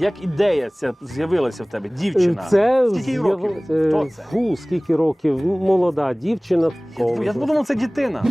як ідея ця з'явилася в тебе? Дівчина. Це Скільки їй з'яв- років? е, Хто це? Фу, скільки років? Ну, Молода дівчина. Я, я подумав, це дитина.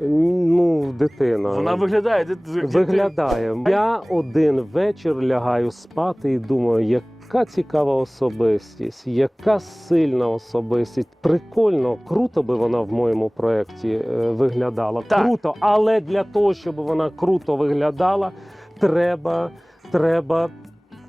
Ну, дитина. Вона виглядає. Виглядає. Я один вечір лягаю спати і думаю, яка цікава особистість, яка сильна особистість. Прикольно, круто би вона в моєму проєкті е, виглядала. Так. Круто, але для того, щоб вона круто виглядала, треба, треба.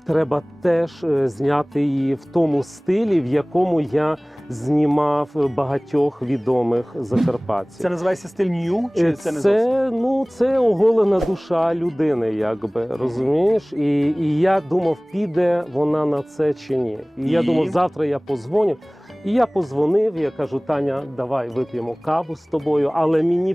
Треба теж е, зняти її в тому стилі, в якому я знімав багатьох відомих закарпатців. Це називається стиль нью? Чи Е, це, не це, ну, це оголена душа людини, якби розумієш? І, і я думав, піде вона на це чи ні. І, я думав, завтра я позвоню. І я позвонив, я кажу, Таня, давай вип'ємо каву з тобою. Але мені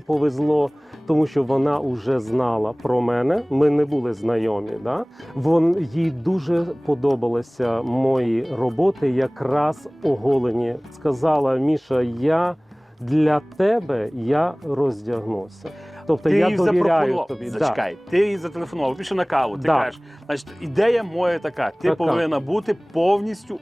повезло, тому що вона вже знала про мене. Ми не були знайомі. Да? Вон їй дуже подобалися мої роботи, якраз оголені. Сказала Міша, я для тебе я роздягнуся. Тобто Ти я їй довіряю тобі. Да. Зачекай, ти їй зателефонував, пішов на каву. Ти Да. кажеш, значить, ідея моя така: ти Така. повинна бути повністю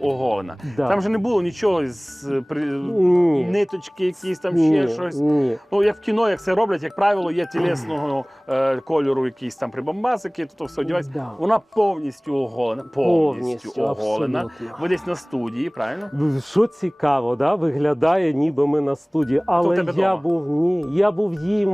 оголена. Да. Там же не було нічого з е, при... Ні. ниточки, якісь там ні, ще щось. Ні. Ну, як в кіно, як це роблять, як правило, є тілесного е, кольору, якісь там прибамбасики, то, то все одягається. Да. Вона повністю оголена. Повністю, Повністю, оголена. абсолютно. Ви десь на студії, правильно? Що цікаво, да? виглядає, ніби ми на студії. Але я дома? був ні. Я був її,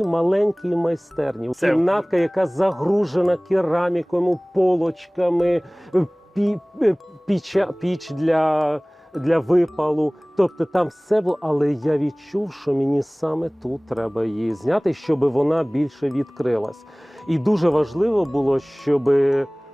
в маленькій майстерні. Це- Кімнатка, яка загружена керамікою, полочками, пі, е, піча, піч для, для випалу. Тобто там все було, але я відчув, що мені саме тут треба її зняти, щоб вона більше відкрилась. І дуже важливо було, щоб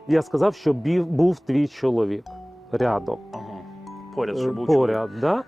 я сказав, що був твій чоловік рядом. Ага. Поряд, щоб був Е, Поряд, да?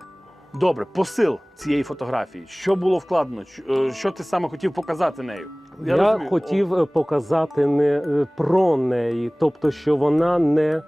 Добре, посил цієї фотографії. Що було вкладено? Е, Що ти саме хотів показати нею? Я, розумію. хотів е, показати не е, про неї, тобто, що вона не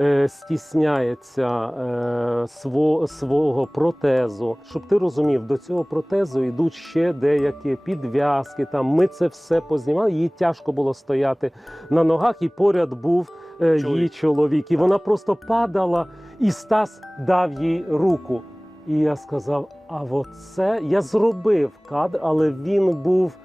е, стісняється е, сво, свого протезу. Щоб ти розумів, до цього протезу йдуть ще деякі підв'язки. Там ми це все познімали. Їй тяжко було стояти на ногах, і поряд був е, Чоловік. її чоловік. І вона просто падала, і Стас дав їй руку. І я сказав: а оце я зробив кадр, але він був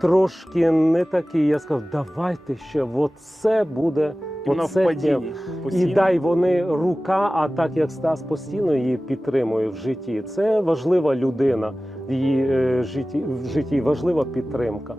трошки не такий. Я сказав, давайте ще, оце буде. І вона в оце падінні. тем». І дай вони рука, а так як Стас постійно її підтримує в житті. Це важлива людина в її е, житті, в житті, важлива підтримка.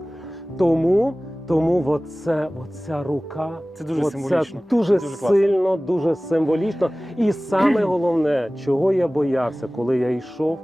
Тому, тому оце, оця рука, Це дуже оце символічно. дуже, Дуже класно. сильно, дуже символічно. І саме головне, чого я боявся, коли я йшов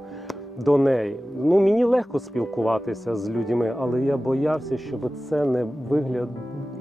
до неї. Ну мені легко спілкуватися з людьми, але я боявся, щоб це не виглядало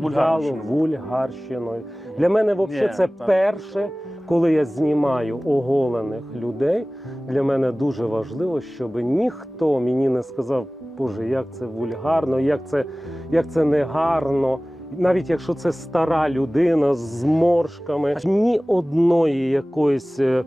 Вульгарщиною. вульгарщиною. Для мене взагалі це так. перше, коли я знімаю оголених людей. Для мене дуже важливо, щоб ніхто мені не сказав, Боже, як це вульгарно, як це, як це негарно. Навіть якщо це стара людина з зморшками, ні одної якоїсь е,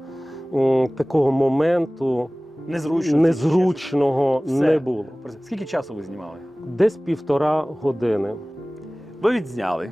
м, такого моменту Незручно. незручного Все. не було. Скільки часу ви знімали? Десь півтора години. Ви відзняли.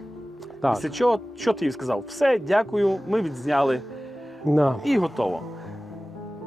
Так, Після чого що ти їй сказав? Все, дякую, ми відзняли на. і готово.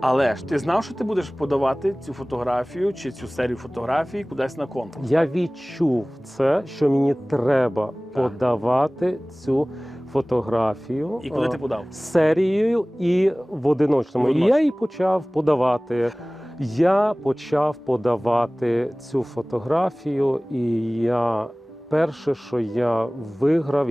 Але ж ти знав, що ти будеш подавати цю фотографію чи цю серію фотографій кудись на конкурс. Я відчув це, що мені треба подавати цю фотографію І куди е, ти подав? серією і в одиночному. В І одиночному. я її почав подавати. Я почав подавати цю фотографію, і я перше, що я виграв,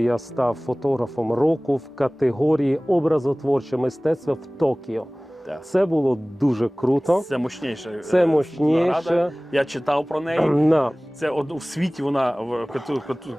я став фотографом року в категорії образотворче мистецтво в Токіо. Так. Це було дуже круто. Це мощніше. Це е, мощніше. Я читав про неї. На. Це в у світі вона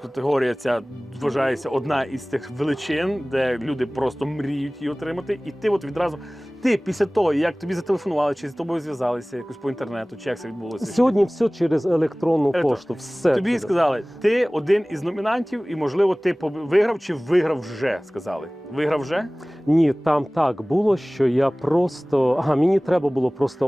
категорія ця вважається одна із тих величин, де люди просто мріють її отримати. І ти от відразу, ти після того, як тобі зателефонували, чи з тобою зв'язалися якось по інтернету, чи як це відбулося? Сьогодні все через електронну Електро- пошту. Все Тобі через- сказали, ти один із номінантів, і можливо ти виграв чи виграв вже. Сказали. Виграв вже? Ні, там так було, що я просто ага, мені треба було просто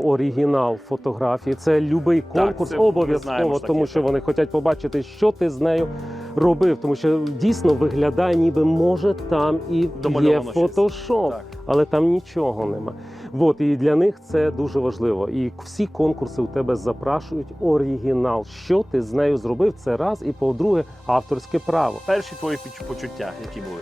оригінал фотографії. Це любий конкурс це ми знаємо, обов'язково, тому що так. вони хочуть побачити, що ти з нею робив. Тому що дійсно виглядає, ніби може там і є фотошоп. Але там нічого нема. От і для них це дуже важливо. І всі конкурси у тебе запрашують оригінал. Що ти з нею зробив? Це раз, і по-друге, авторське право. Перші твої почуття, які були.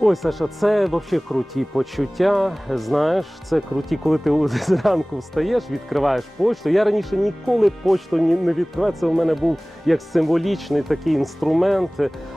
Ой, Саша, це взагалі круті почуття. Знаєш, це круті, коли ти зранку встаєш, відкриваєш почту. Я раніше ніколи почту не відкривав. Це у мене був як символічний такий інструмент.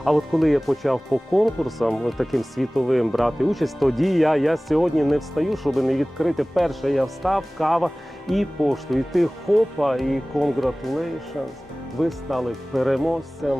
А от коли я почав по конкурсам, таким світовим брати участь, тоді я, я сьогодні не встаю, щоб не відкрити. Перше я встав, кава і пошту. І ти хопа, і congratulations. Ви стали переможцем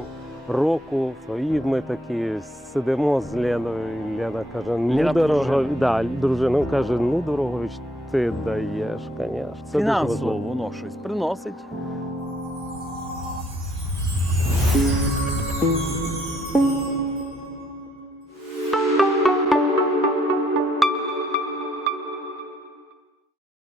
року. І ми такі сидимо з Леною. І Лена каже: Ну Лена дорого, дружина. да, дружина каже: Ну, дорогович, ти даєш, звісно. Це дуже Фінансово важливо. воно щось приносить.